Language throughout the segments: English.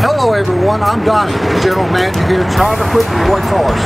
Hello everyone, I'm Donnie, General Manager here at Triad Equipment Wake Forest.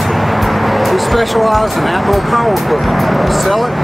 We specialize in outdoor power equipment. We sell it,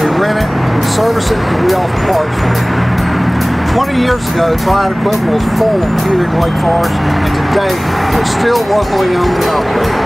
we rent it, we service it, and we offer parts for it. 20 years ago, Triad Equipment was formed here in Wake Forest, and today we're still locally owned and operated.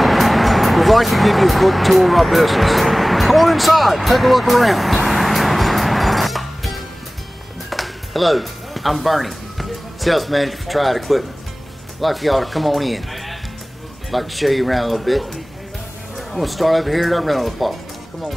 We'd like to give you a quick tour of our business. Come on inside, take a look around. Hello, I'm Bernie, sales manager for Triad Equipment. Like y'all to come on in. I'd like to show you around a little bit. I'm going to start over here at our rental department. Come on.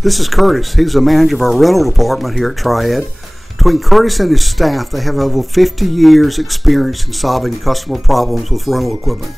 This is Curtis. He's the manager of our rental department here at Triad. Between Curtis and his staff, they have over 50 years experience in solving customer problems with rental equipment.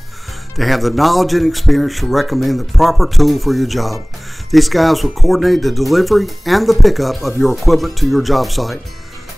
They have the knowledge and experience to recommend the proper tool for your job. These guys will coordinate the delivery and the pickup of your equipment to your job site.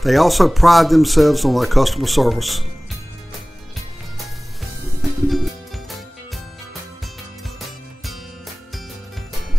They also pride themselves on their customer service.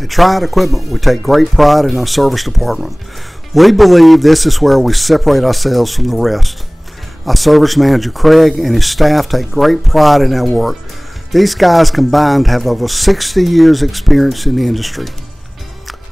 At Triad Equipment, we take great pride in our service department. We believe this is where we separate ourselves from the rest. Our service manager Craig and his staff take great pride in our work. These guys combined have over 60 years experience in the industry.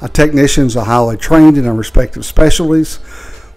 Our technicians are highly trained in their respective specialties.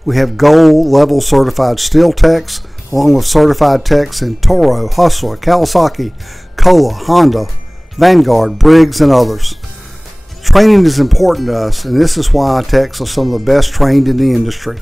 We have gold level certified Stihl techs along with certified techs in Toro, Hustler, Kawasaki, Kohler, Honda, Vanguard, Briggs, and others. Training is important to us, and this is why our techs are some of the best trained in the industry.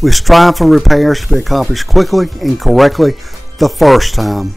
We strive for repairs to be accomplished quickly and correctly the first time.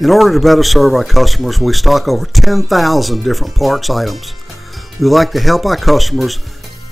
In order to better serve our customers, we stock over 10,000 different parts items. We like to help our customers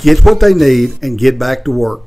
get what they need and get back to work.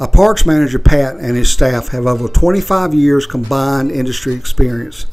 Our parts manager, Pat, and his staff have over 25 years combined industry experience.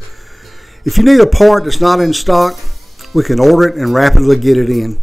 If you need a part that's not in stock, we can order it and rapidly get it in.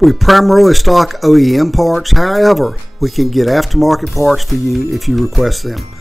We primarily stock OEM parts, however, we can get aftermarket parts for you if you request them.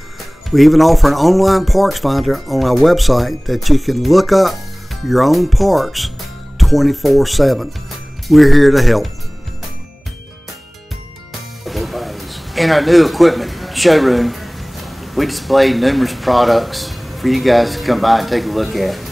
We even offer an online parts finder on our website that you can look up your own parts 24 7. We're here to help. In our new equipment showroom, we display numerous products for you guys to come by and take a look at.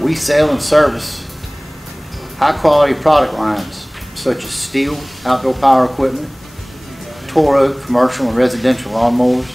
We sell and service high quality product lines such as Stihl, outdoor power equipment, Toro commercial and residential lawnmowers,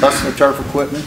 Hustler turf equipment,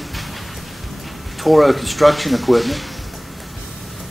Toro construction equipment,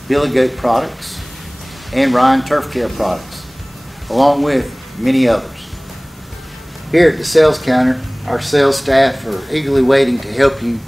Billy Goat products, and Ryan Turf Care products, along with many others. Here at the sales counter, our sales staff are eagerly waiting to help you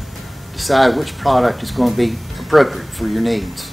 decide which product is going to be appropriate for your needs.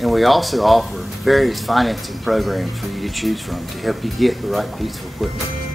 And we also offer various financing programs for you to choose from to help you get the right piece of equipment.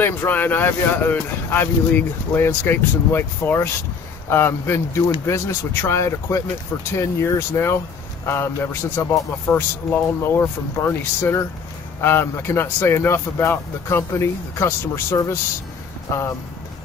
Name's Ryan Ivy. I own Ivy League Landscapes in Wake Forest. Um, been doing business with Triad Equipment for 10 years now, um, ever since I bought my first lawnmower from Bernie Center. Um, I cannot say enough about the company, the customer service, um,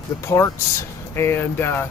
the parts, and uh,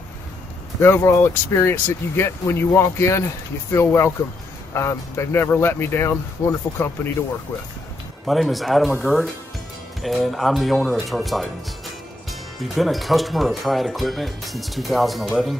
the overall experience that you get when you walk in. You feel welcome. Um, they've never let me down. Wonderful company to work with. My name is Adam McGirt, and I'm the owner of Turf Titans. We've been a customer of Triad Equipment since 2011.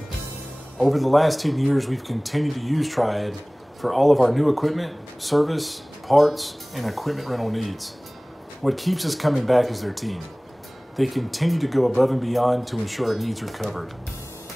Over the last 10 years, we've continued to use Triad for all of our new equipment, service, parts, and equipment rental needs. What keeps us coming back is their team. They continue to go above and beyond to ensure our needs are covered.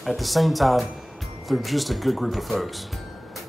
At the same time, they're just a good group of folks.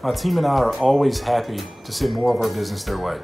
My team and I are always happy to send more of our business their way.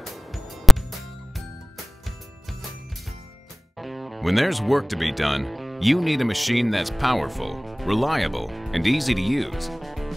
When there's work to be done, you need a machine that's powerful, reliable, and easy to use.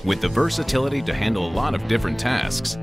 With the versatility to handle a lot of different tasks,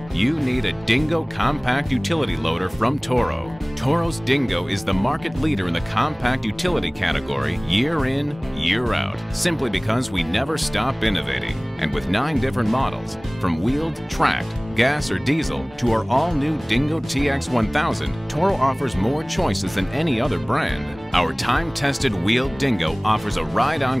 You need a Dingo compact utility loader from Toro. Toro's Dingo is the market leader in the compact utility category year in, year out, simply because we never stop innovating. And with nine different models, from wheeled, tracked, gas, or diesel to our all new Dingo TX 1000, Toro offers more choices than any other brand. Our time tested wheeled Dingo offers a ride on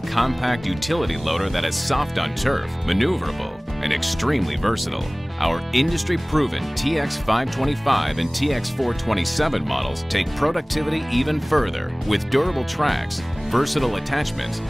compact utility loader that is soft on turf, maneuverable, and extremely versatile. Our industry proven TX525 and TX427 models take productivity even further with durable tracks, versatile attachments,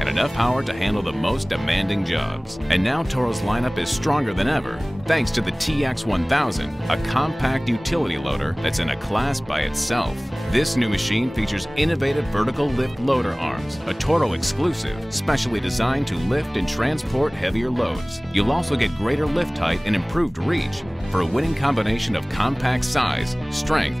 and enough power to handle the most demanding jobs. And now Toro's lineup is stronger than ever thanks to the TX1000, a compact utility loader that's in a class by itself. This new machine features innovative vertical lift loader arms, a Toro exclusive, specially designed to lift and transport heavier loads. You'll also get greater lift height and improved reach for a winning combination of compact size, strength,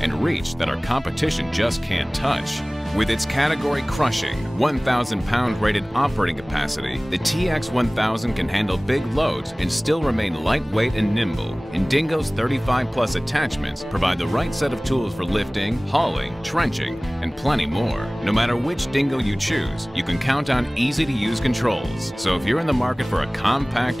and reach that our competition just can't touch. With its category crushing 1,000 pound rated operating capacity, the TX 1000 can handle big loads and still remain lightweight and nimble. And Dingo's 35 plus attachments provide the right set of tools for lifting, hauling, trenching, and plenty more. No matter which Dingo you choose, you can count on easy to use controls. So if you're in the market for a compact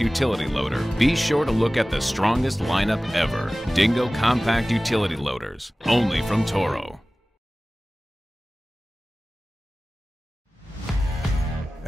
utility loader, be sure to look at the strongest lineup ever Dingo Compact Utility Loaders, only from Toro.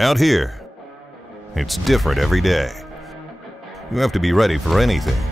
Out here, it's different every day. You have to be ready for anything,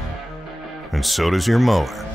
and so does your mower.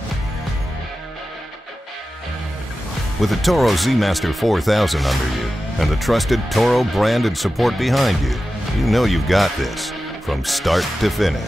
With the Toro Z-Master 4000 under you and the trusted Toro brand and support behind you, you know you've got this from start to finish.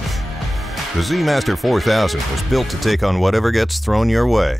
The Z-Master 4000 was built to take on whatever gets thrown your way.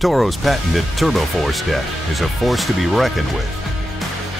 Toro's patented Turbo Force deck is a force to be reckoned with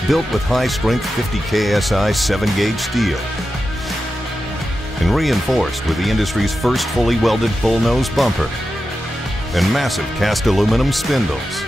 built with high-strength 50 KSI 7-gauge steel and reinforced with the industry's first fully welded bull-nose bumper and massive cast aluminum spindles.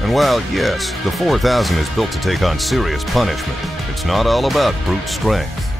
And while, yes, the 4000 is built to take on serious punishment, it's not all about brute strength.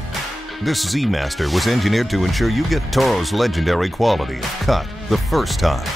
This Z-Master was engineered to ensure you get Toro's legendary quality of cut the first time.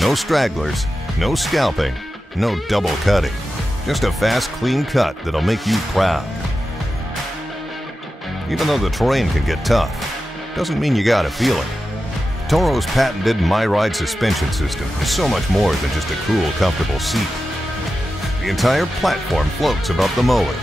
No stragglers, no scalping, no double cutting. Just a fast, clean cut that'll make you proud. Even though the terrain can get tough, doesn't mean you gotta feel it. Toro's patented MyRide suspension system is so much more than just a cool, comfortable seat. The entire platform floats above the mower,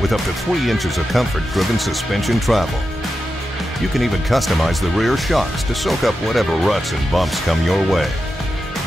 with up to 3 inches of comfort-driven suspension travel. You can even customize the rear shocks to soak up whatever ruts and bumps come your way.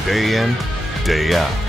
Day in, day out.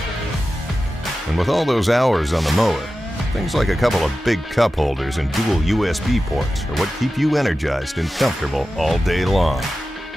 And with all those hours on the mower, things like a couple of big cup holders and dual USB ports are what keep you energized and comfortable all day long.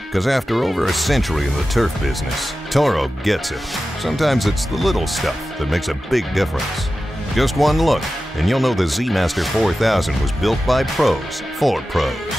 Because after over a century in the turf business, Toro gets it. Sometimes it's the little stuff that makes a big difference. Just one look, and you'll know the Z-Master 4000 was built by pros for pros.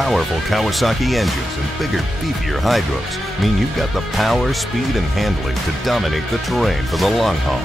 Powerful Kawasaki engines and bigger, beefier hydros mean you've got the power, speed, and handling to dominate the terrain for the long haul.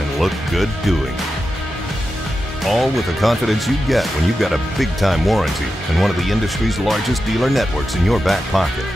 And look good doing it. All with the confidence you get when you've got a big-time warranty and one of the industry's largest dealer networks in your back pocket.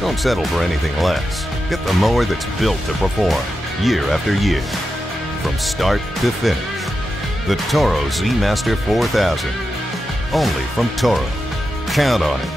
Don't settle for anything less. Get the mower that's built to perform, year after year, from start to finish. The Toro Z-Master 4000 only from Toro. Count on it.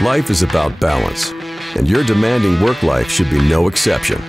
Life is about balance, and your demanding work life should be no exception.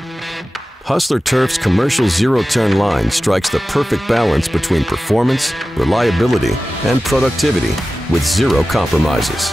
Hustler Turf's commercial zero-turn line strikes the perfect balance between performance, reliability, and productivity with zero compromises.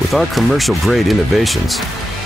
With our commercial-grade innovations,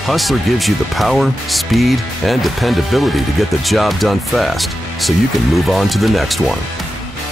Hustler gives you the power, speed, and dependability to get the job done fast so you can move on to the next one.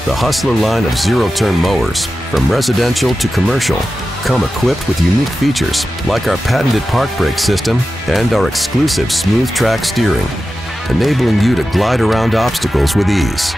The Hustler line of zero-turn mowers, from residential to commercial, come equipped with unique features like our patented park brake system and our exclusive smooth track steering, enabling you to glide around obstacles with ease.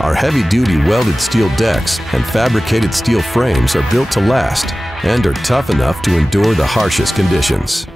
Our heavy-duty welded steel decks and fabricated steel frames are built to last and are tough enough to endure the harshest conditions.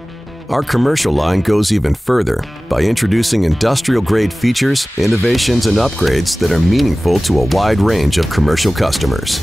Our commercial line goes even further by introducing industrial grade features, innovations, and upgrades that are meaningful to a wide range of commercial customers.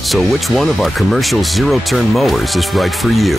So which one of our commercial zero-turn mowers is right for you?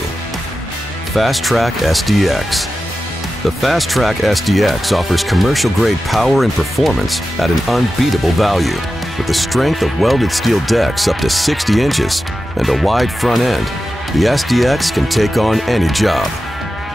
FasTrak SDX. The FasTrak SDX offers commercial grade power and performance at an unbeatable value. With the strength of welded steel decks up to 60 inches and a wide front end, the SDX can take on any job.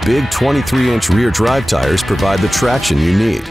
Big 23-inch rear drive tires provide the traction you need.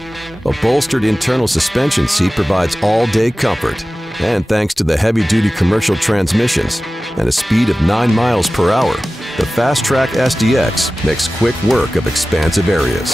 A bolstered internal suspension seat provides all-day comfort. And thanks to the heavy-duty commercial transmissions and a speed of 9 miles per hour, the FasTrak SDX makes quick work of expansive areas.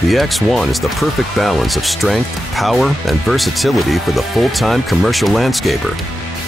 The X1 is the perfect balance of strength, power, and versatility for the full-time commercial landscaper,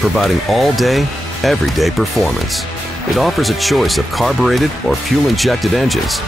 providing all-day, everyday performance. It offers a choice of carbureted or fuel-injected engines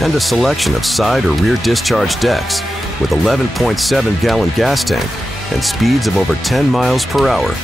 and a selection of side or rear discharge decks with 11.7 gallon gas tank and speeds of over 10 miles per hour.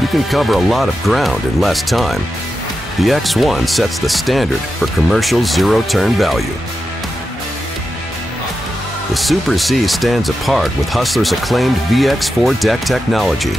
You can cover a lot of ground in less time. The X1 sets the standard for commercial zero-turn value. The Super Z stands apart with Hustler's acclaimed VX4 deck technology.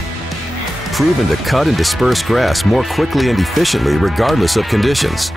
Proven to cut and disperse grass more quickly and efficiently regardless of conditions.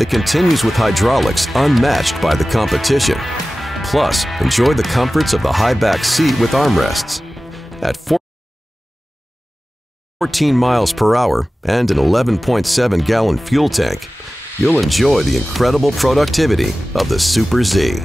It continues with hydraulics unmatched by the competition. Plus, enjoy the comforts of the high back seat with armrests. At 14 miles per hour and an 11.7 gallon fuel tank, you'll enjoy the incredible productivity of the Super Z.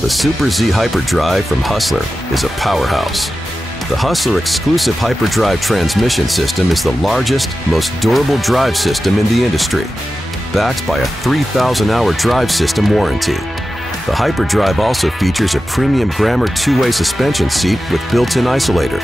The Super Z Hyperdrive from Hustler is a powerhouse. The Hustler exclusive Hyperdrive transmission system is the largest, most durable drive system in the industry, backed by a 3,000 hour drive system warranty. The Hyperdrive also features a premium Grammer two-way suspension seat with built-in isolator.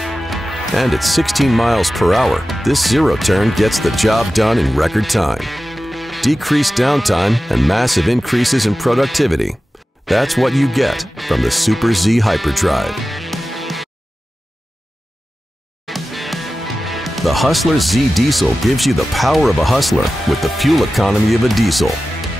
And at 16 miles per hour, this zero-turn gets the job done in record time. Decreased downtime and massive increases in productivity. That's what you get from the Super Z Hyperdrive. The Hustler Z Diesel gives you the power of a Hustler with the fuel economy of a diesel.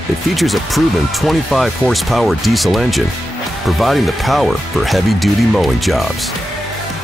It features a proven 25 horsepower diesel engine, providing the power for heavy-duty mowing jobs.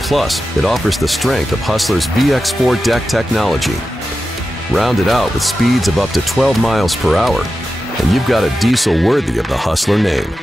Plus, it offers the strength of Hustler's VX4 deck technology. Rounded out with speeds of up to 12 miles per hour, and you've got a diesel worthy of the Hustler name.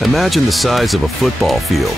Imagine the size of a football field.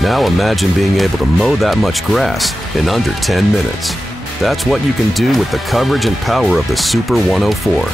Now imagine being able to mow that much grass in under 10 minutes. That's what you can do with the coverage and power of the Super 104.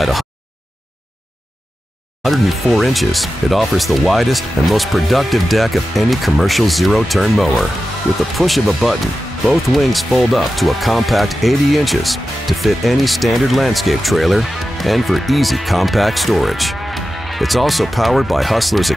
At 104 inches, it offers the widest and most productive deck of any commercial zero-turn mower. With the push of a button, both wings fold up to a compact 80 inches to fit any standard landscape trailer and for easy compact storage. It's also powered by Hustler's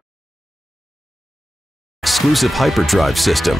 exclusive hyperdrive system,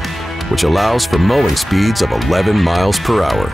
which allows for mowing speeds of 11 miles per hour.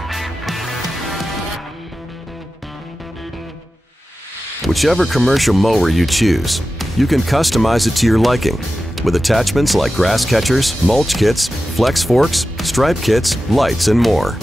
Whichever commercial mower you choose, you can customize it to your liking with attachments like grass catchers, mulch kits, flex forks, stripe kits, lights, and more.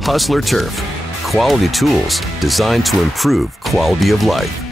Hustler Turf, quality tools designed to improve quality of life.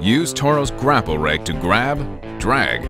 Use Toro's grapple rake to grab, drag,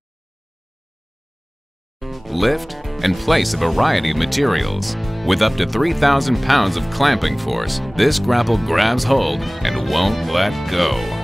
lift, and place a variety of materials. With up to 3,000 pounds of clamping force, this grapple grabs hold and won't let go.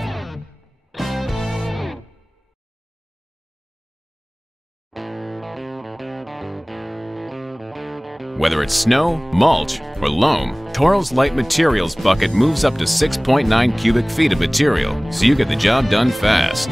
Whether it's snow, mulch, or loam, Toro's light materials bucket moves up to 6.9 cubic feet of material, so you get the job done fast.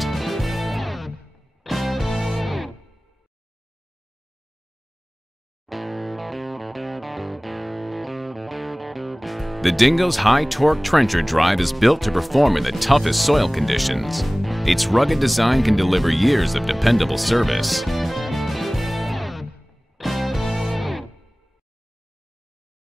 The Dingo's high torque trencher drive is built to perform in the toughest soil conditions. Its rugged design can deliver years of dependable service.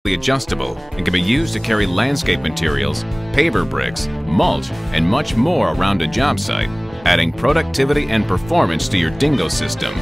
Adjustable and can be used to carry landscape materials, paver bricks, mulch, and much more around a job site, adding productivity and performance to your Dingo system.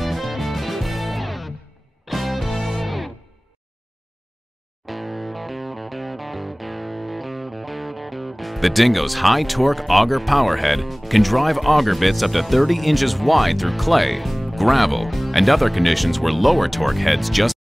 The Dingo's high torque auger powerhead can drive auger bits up to 30 inches wide through clay, gravel, and other conditions where lower torque heads just